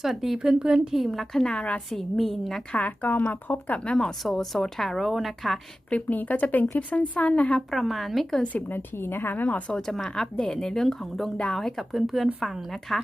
สวัสดีเพื่อนๆทีมลัคนาราศีมีนนะคะ ก็มาพบกับแม่หมอโซโซทาโร่นะคะ คลิปนี้ก็จะเป็นคลิปสั้นๆนะคะ ประมาณไม่เกิน 10 นาทีนะคะ แม่หมอโซจะมาอัปเดตในเรื่องของดวงดาวให้กับเพื่อนๆฟังนะคะ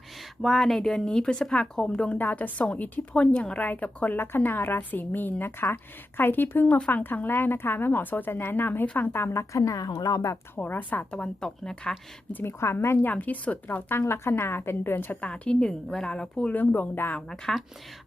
ว่าในเดือนนี้พฤษภาคมดวงดาวจะส่งอิทธิพลอย่างไรกับคนลัคนาราศีมีนนะคะ ใครที่เพิ่งมาฟังครั้งแรกนะคะแม่หมอโซจะแนะนำให้ฟังตามลัคนาของเราแบบโหราศาสตร์ตะวันตกนะคะ มันจะมีความแม่นยำที่สุดเราตั้งลัคนาเป็นเดือนชะตาที่ 1 เวลาเราพูดเรื่องดวงดาวนะคะ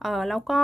เออแล้วก็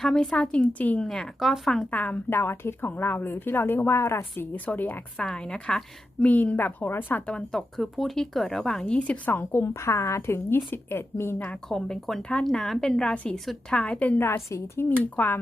ถ้าไม่ทราบจริง ๆ เนี่ย ก็ฟังตามดาวอาทิตย์ของเรา หรือที่เราเรียกว่าราศีโซเดียกไซน์นะคะ มีนแบบโหราศาสตร์ตะวันตก คือผู้ที่เกิดระหว่าง 22 กุมภาถึง 21 มีนาคม เป็นคนธาตุน้ำเป็นราศีสุดท้าย เป็นราศีที่มีความ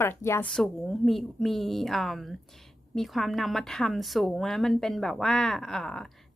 ปรัชญาสูง มีมีมีความนำมาทำสูงนะ มันเป็นแบบว่า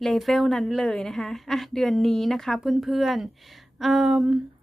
เลเวลนั้นเลยนะคะอะเดือนนี้นะคะเพื่อนๆ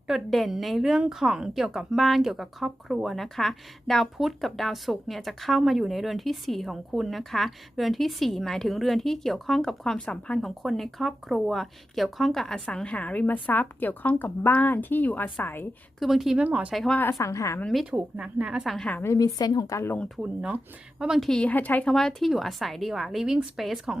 โดดเด่นในเรื่องของเกี่ยวกับบ้านเกี่ยวกับครอบครัวนะคะ ดาวพุธกับดาวศุกร์เนี่ยจะเข้ามาอยู่ในเรือนที่ 4 ของคุณนะคะ เรือนที่ 4 หมายถึงเรือนที่เกี่ยวข้องกับความสัมพันธ์ของคนในครอบครัว เกี่ยวข้องกับอสังหาริมทรัพย์ เกี่ยวข้องกับบ้านที่อยู่อาศัย คือบางทีแม่หมอใช้คำว่าอสังหา มันไม่ถูกนักนะ อสังหา มันจะมีเซนส์ของการลงทุนเนาะ ว่าบางทีใช้คำว่าที่อยู่อาศัยดีกว่า living space ของ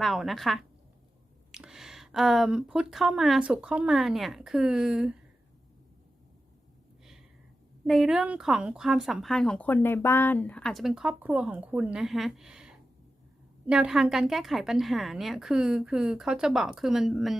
เรานะคะพุธเข้ามาสุขเข้ามาเนี่ยคือ ในเรื่องของความสัมพันธ์ของคนในบ้าน อาจจะเป็นครอบครัวของคุณนะคะแนวทางการแก้ไขปัญหาเนี่ยคือคือเขาจะบอกคือมันมัน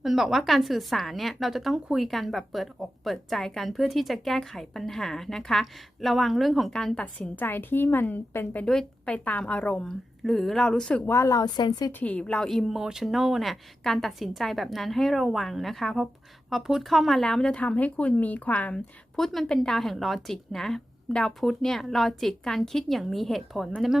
มันบอกว่าการสื่อสารเนี่ยเราจะต้องคุยกันแบบเปิดอกเปิดใจกันเพื่อที่จะแก้ไขปัญหานะคะ ระวังเรื่องของการตัดสินใจที่มันเป็นไปด้วยไปตามอารมณ์ หรือเรารู้สึกว่าเราเซนซิทีฟเราอิโมชันอลเนี่ยการตัดสินใจแบบนั้นให้ระวังนะคะ เพราะพอพุทธเข้ามาแล้วมันจะทำให้คุณมีความพุทธมันเป็นดาวแห่งลอจิกนะ ดาวพุธเนี่ยลอจิกการคิดอย่างมีเหตุผล มันไม่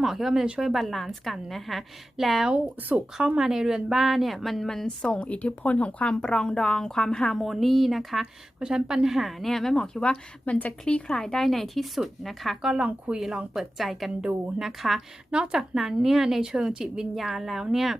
หมอคิดว่ามันจะช่วยบาลานซ์กันนะคะแล้วสุขเข้ามาในเรือนบ้านเนี่ยมันมันส่งอิทธิพลของความปรองดอง ความฮาร์โมนีนะคะ เพราะฉะนั้นปัญหาเนี่ยแม่หมอคิดว่ามันจะคลี่คลายได้ในที่สุดนะคะ ก็ลองคุยลองเปิดใจกันดูนะคะ นอกจากนั้นเนี่ยในเชิงจิตวิญญาณแล้วเนี่ย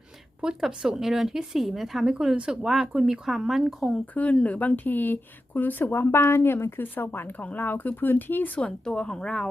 พุธกับสุขในเรือนที่ 4 มันจะทำให้คุณรู้สึกว่าคุณมีความมั่นคงขึ้น หรือบางที คุณรู้สึกว่าบ้านเนี่ยมันคือสวรรค์ของเรา คือพื้นที่ส่วนตัวของเรา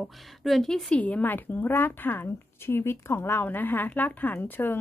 เรือนที่ 4 หมายถึงรากฐานชีวิตของเรานะคะรากฐานเชิง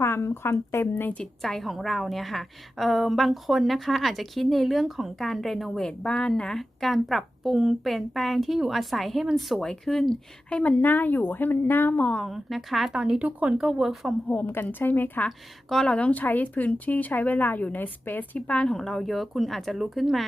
ความความเต็มในจิตใจของเราเนี่ยค่ะเออบางคนนะคะอาจจะคิดในเรื่องของการรีโนเวทบ้านนะ การปรับปรุงเปลี่ยนแปลงที่อยู่อาศัยให้มันสวยขึ้น ให้มันน่าอยู่ให้มันน่ามองนะคะ ตอนนี้ทุกคนก็ work from home กันใช่ไหมคะ ก็เราต้องใช้พื้นที่ใช้เวลาอยู่ใน space ที่บ้านของเราเยอะคุณอาจจะลุกขึ้นมา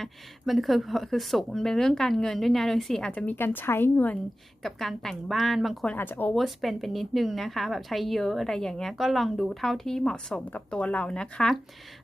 มันคือคือสุขมันเป็นเรื่องการเงินด้วยนะโดยสี่อาจจะมีการใช้เงินกับการแต่งบ้าน บางคนอาจจะ overspend เป็นนิดนึงนะคะ แบบใช้เยอะอะไรอย่างเงี้ยก็ลองดูเท่าที่เหมาะสมกับตัวเรานะคะ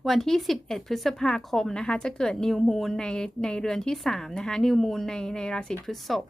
วันที่ 11 พฤษภาคมนะคะ จะเกิดนิวมูนในในเรือนที่ 3 นะคะ นิวมูนในในราศีพฤษภ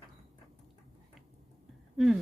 อืม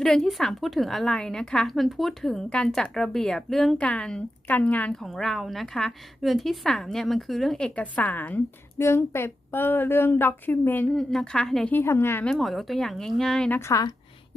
เรือนที่ 3 พูดถึงอะไรนะคะ มันพูดถึงการจัดระเบียบเรื่องการการงานของเรานะคะ เรือนที่ 3 เนี่ยมันคือเรื่องเอกสาร เรื่องเปเปอร์ เรื่องด็อกิเมนต์นะคะ ในที่ทำงานแม่หมอยกตัวอย่างง่าย ๆนะคะ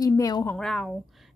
อีเมลของเรา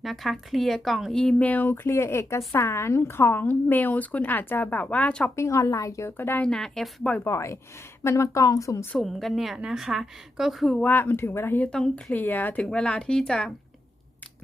นะคะเคลียร์กล่องอีเมลเคลียร์เอกสารของเมลคุณอาจจะแบบว่าช้อปปิ้งออนไลน์เยอะก็ได้นะ F บ่อยๆ มันมากองสุ่มๆกันเนี่ยนะคะ ก็คือว่ามันถึงเวลาที่จะต้องเคลียร์ถึงเวลาที่จะ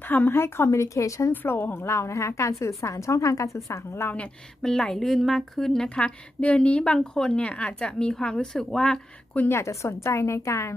ทำให้ communication flow ของเรานะคะ การสื่อสารช่องทางการสื่อสารของเราเนี่ย มันไหลลื่นมากขึ้นนะคะ เดือนนี้บางคนเนี่ยอาจจะมีความรู้สึกว่าคุณอยากจะสนใจในการ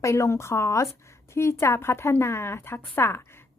ไปลงคอร์ส ที่จะพัฒนาทักษะ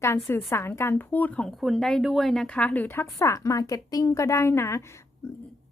การสื่อสารการพูดของคุณได้ด้วยนะคะ หรือทักษะมาร์เก็ตติ้งก็ได้นะ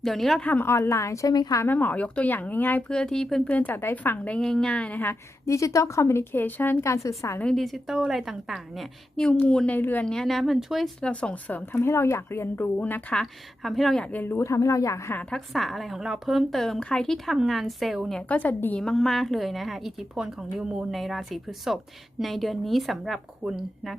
เดี๋ยวนี้เราทำออนไลน์ใช่ไหมคะ แม่หมอยกตัวอย่างง่ายๆ เพื่อที่เพื่อนๆจะได้ฟังได้ง่าย ๆนะคะดิจิทัลคอมมิวนิเคชันการสื่อสารเรื่องดิจิทัลอะไรต่างๆเนี่ยนิวมูลในเรือนนี้นะมันช่วยเราส่งเสริมทำให้เราอยากเรียนรู้นะคะทำให้เราอยากเรียนรู้ทำให้เราอยากหาทักษะอะไรของเราเพิ่มเติม ใครที่ทำงานเซลล์เนี่ยก็จะดีมากๆเลยนะคะ อิทธิพลของนิวมูลในราศีพฤษภในเดือนนี้สำหรับคุณนะ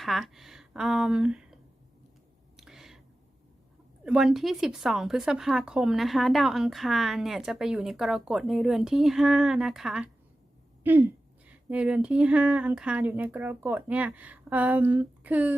คะ วันที่ 12 พฤษภาคมนะคะ ดาวอังคารเนี่ยจะไปอยู่ในกรกฎในเรือนที่ 5 นะคะในเรือนที่ 5 อังคารอยู่ในกรกฎเนี่ยคือ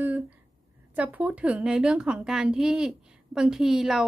จะพูดถึงในเรื่องของการที่บางทีเรา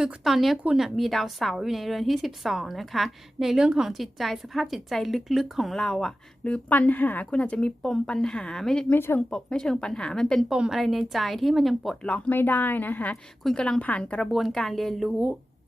คือตอนนี้คุณมีดาวเสาร์อยู่ในเรือนที่ 12 นะคะ ในเรื่องของจิตใจสภาพจิตใจลึกๆของเราอะ่ะหรือปัญหาคุณอาจจะมีปมปัญหาไม่ไม่เชิงปมไม่เชิงปัญหา มันเป็นปมอะไรในใจที่มันยังปลดล็อกไม่ได้นะคะ คุณกำลังผ่านกระบวนการเรียนรู้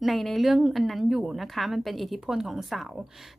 ในในเรื่องอันนั้นอยู่นะคะ มันเป็นอิทธิพลของเสา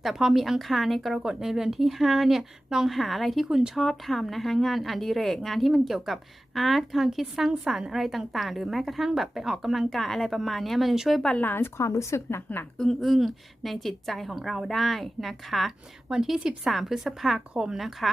แต่พอมีอังคารในกรกฎในเรือนที่ 5 เนี่ย ลองหาอะไรที่คุณชอบทำนะคะ งานอดิเรก งานที่มันเกี่ยวกับอาร์ตความคิดสร้างสรรค์อะไรต่างๆ หรือแม้กระทั่งแบบไปออกกำลังกายอะไรประมาณนี้ มันจะช่วยบาลานซ์ความรู้สึกหนักๆ อึ้งๆ ในจิตใจของเราได้นะคะ วันที่ 13 พฤษภาคมนะคะ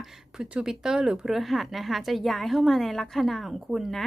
จูปิเตอร์หรือพฤหัสนะคะ จะย้ายเข้ามาในลัคนาของคุณนะ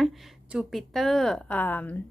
จูปิเตอร์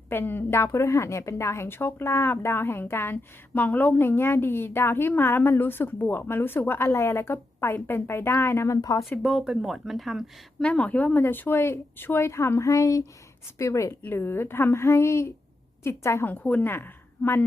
เป็นดาวพฤหัสเนี่ยเป็นดาวแห่งโชคลาภดาวแห่งการมองโลกในแง่ดี ดาวที่มาแล้วมันรู้สึกบวก มันรู้สึกว่าอะไรอะไรก็ไปเป็นไปได้นะ มัน possible ไปหมด มันทำแม่หมอคิดว่ามันจะช่วยช่วยทำให้ spirit หรือทำให้จิตใจของคุณน่ะมัน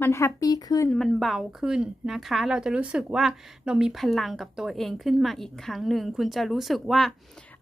มันแฮปปี้ขึ้น มันเบาขึ้นนะคะ เราจะรู้สึกว่าเรามีพลังกับตัวเองขึ้นมาอีกครั้งหนึ่ง คุณจะรู้สึกว่า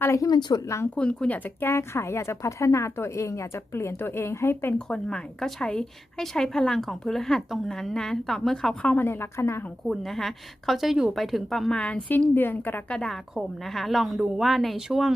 อะไรที่มันฉุดลังคุณ คุณอยากจะแก้ไข อยากจะพัฒนาตัวเอง อยากจะเปลี่ยนตัวเองให้เป็นคนใหม่ ก็ใช้ให้ใช้พลังของพฤหัสตรงนั้นนะตอนเมื่อเขาเข้ามาในลัคนาของคุณนะคะ เขาจะอยู่ไปถึงประมาณสิ้นเดือนกรกฎาคมนะคะ ลองดูว่าในช่วง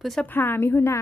พฤษภามิถุนา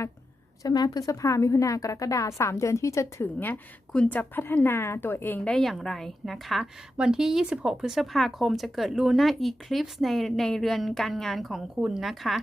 ใช่ไหมพฤษภามิถุนากรกฎาสามเดือนที่จะถึงเนี่ยคุณจะพัฒนาตัวเองได้อย่างไรนะคะ วันที่ 26 พฤษภาคมจะเกิดลูน่าอีคลิปส์ในในเรือนการงานของคุณนะคะ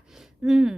อืม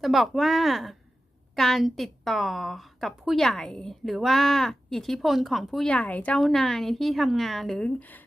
จะบอกว่าการติดต่อกับผู้ใหญ่หรือว่าอิทธิพลของผู้ใหญ่เจ้านายในที่ทำงานหรือ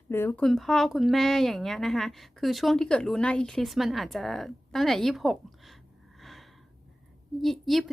หรือคุณพ่อคุณแม่อย่างเงี้ยนะคะ คือช่วงที่เกิดลูน่าอีคลิสมันอาจจะตั้งแต่ 26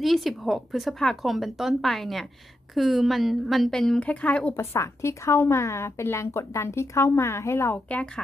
ยี่สิบหกพฤษภาคมเป็นต้นไปเนี่ย คือมันมันเป็นคล้ายๆ อุปสรรคที่เข้ามาเป็นแรงกดดันที่เข้ามาให้เราแก้ไข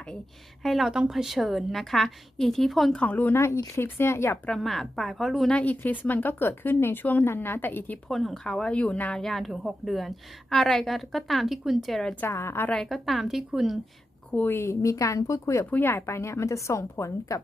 ให้เราต้องเผชิญนะคะ อิทธิพลของลูน่าอีคลิปส์เนี่ยอย่าประมาทไป เพราะลูน่าอีคลิปส์มันก็เกิดขึ้นในช่วงนั้นนะ แต่อิทธิพลของเขาอยู่นานยานถึง 6 เดือน อะไรก็ตามที่คุณเจรจา อะไรก็ตามที่คุณคุย มีการพูดคุยกับผู้ใหญ่ไปเนี่ย มันจะส่งผลกับ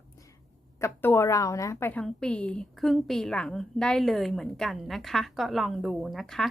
กับตัวเรานะไปทั้งปีครึ่งปีหลังได้เลยเหมือนกันนะคะ ก็ลองดูนะคะ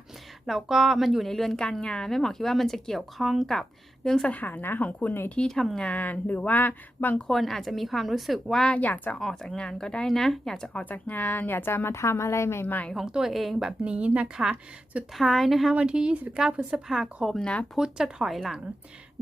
แล้วก็มันอยู่ในเรือนการงานแม่หมอคิดว่ามันจะเกี่ยวข้องกับเรื่องสถานะของคุณในที่ทำงาน หรือว่าบางคนอาจจะมีความรู้สึกว่าอยากจะออกจากงานก็ได้นะ อยากจะออกจากงาน อยากจะมาทำอะไรใหม่ ๆ ของตัวเองแบบนี้นะคะ สุดท้ายนะคะวันที่ 29 พฤษภาคมนะพุธจะถอยหลัง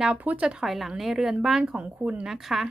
ดาวพุธจะถอยหลังในเรือนบ้านของคุณนะคะ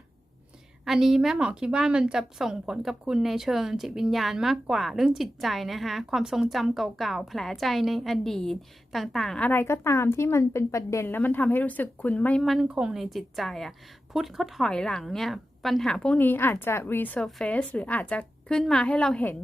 อันนี้แม่หมอคิดว่ามันจะส่งผลกับคุณในเชิงจิตวิญญาณมากกว่าเรื่องจิตใจนะคะ ความทรงจำเก่าๆ แผลใจในอดีตต่างๆ อะไรก็ตามที่มันเป็นประเด็นแล้วมันทำให้รู้สึกคุณไม่มั่นคงในจิตใจอะ่ะ พุทธเขาถอยหลังเนี่ย ปัญหาพวกนี้อาจจะ resurface หรืออาจจะขึ้นมาให้เราเห็น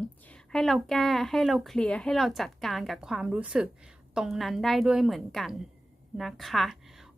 ให้เราแก้ให้เราเคลียร์ให้เราจัดการกับความรู้สึกตรงนั้นได้ด้วยเหมือนกันนะคะ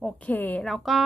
โอเค แล้วก็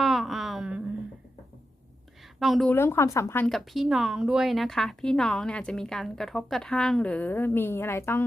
ลองดูเรื่องความสัมพันธ์กับพี่น้องด้วยนะคะ พี่น้องเนี่ยอาจจะมีการกระทบกระทั่ง หรือมีอะไรต้อง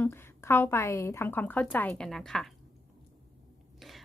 เข้าไปทำความเข้าใจกันนะคะ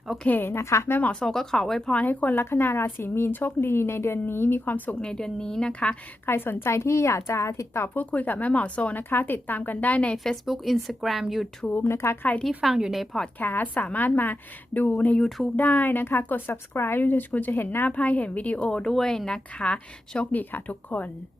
โอเคนะคะ แม่หมอโซก็ขอไว้พรให้คนลัคนาราศีมีนโชคดีในเดือนนี้มีความสุขในเดือนนี้นะคะ ใครสนใจที่อยากจะติดต่อพูดคุยกับแม่หมอโซนะคะ ติดตามกันได้ใน Facebook Instagram YouTube นะคะ ใครที่ฟังอยู่ในพอดแคสต์สามารถมาดูใน YouTube ได้นะคะ กด subscribe คุณจะเห็นหน้าไพ่เห็นวิดีโอด้วยนะคะ โชคดีค่ะทุกคน